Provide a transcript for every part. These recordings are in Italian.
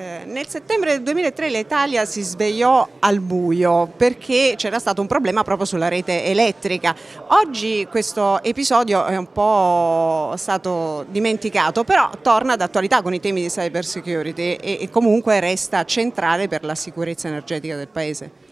Eh, nel settembre del 2003 l'Italia si svegliò al buio perché c'era stato un problema proprio sulla rete elettrica. Oggi questo episodio è un po' stato dimenticato, però torna d'attualità con i temi di cyber security e comunque resta centrale per la sicurezza energetica del Paese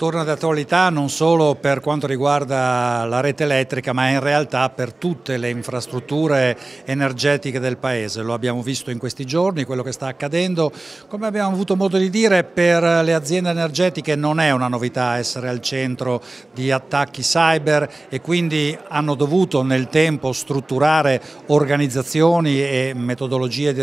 torna d'attualità non solo per quanto riguarda la rete elettrica ma in realtà per tutte le infrastrutture energetiche del Paese. Lo abbiamo visto in questi giorni, quello che sta accadendo. Come abbiamo avuto modo di dire per le aziende energetiche non è una novità essere al centro di attacchi cyber e quindi hanno dovuto nel tempo strutturare organizzazioni e metodologie di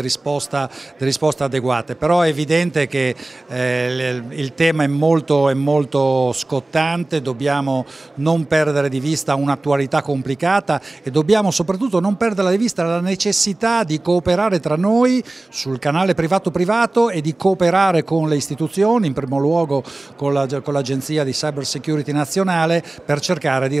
risposta, di risposta adeguate. Però è evidente che eh, il tema è molto, è molto scottante, dobbiamo non perdere di vista un'attualità complicata e dobbiamo soprattutto non perdere di vista la necessità di cooperare tra noi sul canale privato-privato e di cooperare con le istituzioni, in primo luogo con l'Agenzia di Cyber Security Nazionale, per cercare di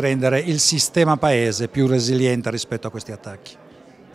rendere il sistema paese più resiliente rispetto a questi attacchi.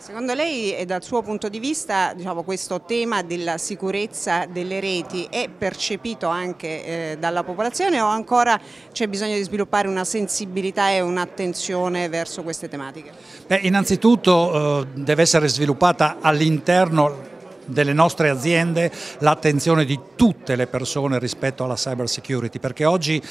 Secondo lei e dal suo punto di vista diciamo, questo tema della sicurezza delle reti è percepito anche eh, dalla popolazione o ancora c'è bisogno di sviluppare una sensibilità e un'attenzione verso queste tematiche? Beh, innanzitutto eh, deve essere sviluppata all'interno delle nostre aziende l'attenzione di tutte le persone rispetto alla cyber security perché oggi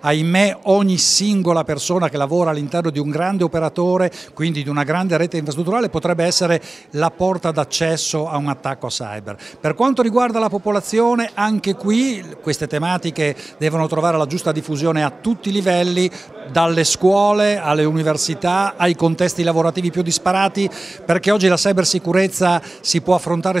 ahimè ogni singola persona che lavora all'interno di un grande operatore quindi di una grande rete infrastrutturale potrebbe essere la porta d'accesso a un attacco cyber. Per quanto riguarda la popolazione anche qui queste tematiche devono trovare la giusta diffusione a tutti i livelli dalle scuole alle università ai contesti lavorativi più disparati perché oggi la cybersicurezza si può affrontare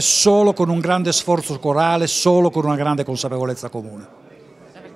solo con un grande sforzo corale, solo con una grande consapevolezza comune.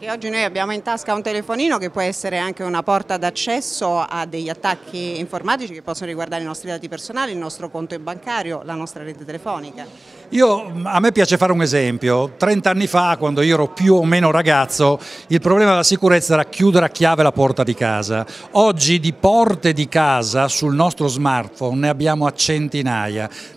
Perché oggi noi abbiamo in tasca un telefonino che può essere anche una porta d'accesso a degli attacchi informatici che possono riguardare i nostri dati personali, il nostro conto bancario, la nostra rete telefonica. Io, a me piace fare un esempio, 30 anni fa quando io ero più o meno ragazzo il problema della sicurezza era chiudere a chiave la porta di casa, oggi di porte di casa sul nostro smartphone ne abbiamo a centinaia,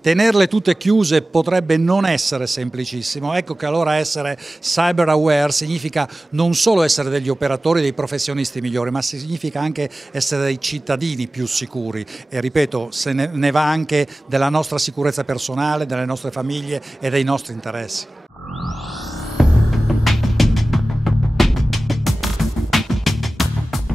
tenerle tutte chiuse potrebbe non essere semplicissimo, ecco che allora essere cyber aware significa non solo essere degli operatori, dei professionisti migliori, ma significa anche essere dei cittadini più sicuri e ripeto, se ne va anche della nostra sicurezza personale, delle nostre famiglie e dei nostri interessi.